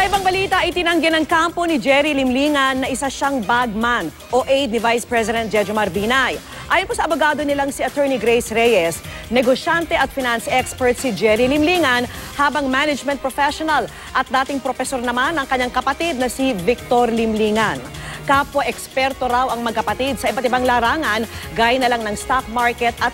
Sa ibang balita, itinanggi ng kampo ni Jerry Limlingan na isa siyang bagman o aide ni Vice President Jejo Marbinay. Ayon po sa abogado nilang si Attorney Grace Reyes, negosyante at finance expert si Jerry Limlingan habang management professional at dating profesor naman ang kanyang kapatid na si Victor Limlingan. Kapwa eksperto raw ang magkapatid sa iba't ibang larangan gaya na lang ng stock market at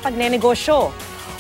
pagnenegosyo.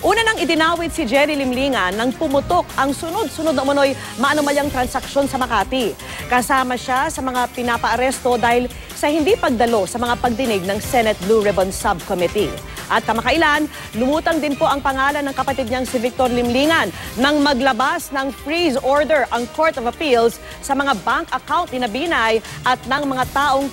Una nang idinawit si Jerry Limlingan nang pumutok ang sunod-sunod na umano'y maanumalyang transaksyon sa Makati. Kasama siya sa mga pinapaaresto dahil sa hindi pagdalo sa mga pagdinig ng Senate Blue Ribbon Subcommittee. At kamakailan, lumutang din po ang pangalan ng kapatid niyang si Victor Limlingan nang maglabas ng freeze order ang Court of Appeals sa mga bank account ni Nabinay at ng mga taong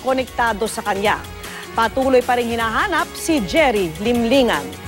konektado sa kanya. Patuloy pa rin hinahanap si Jerry Limlingan.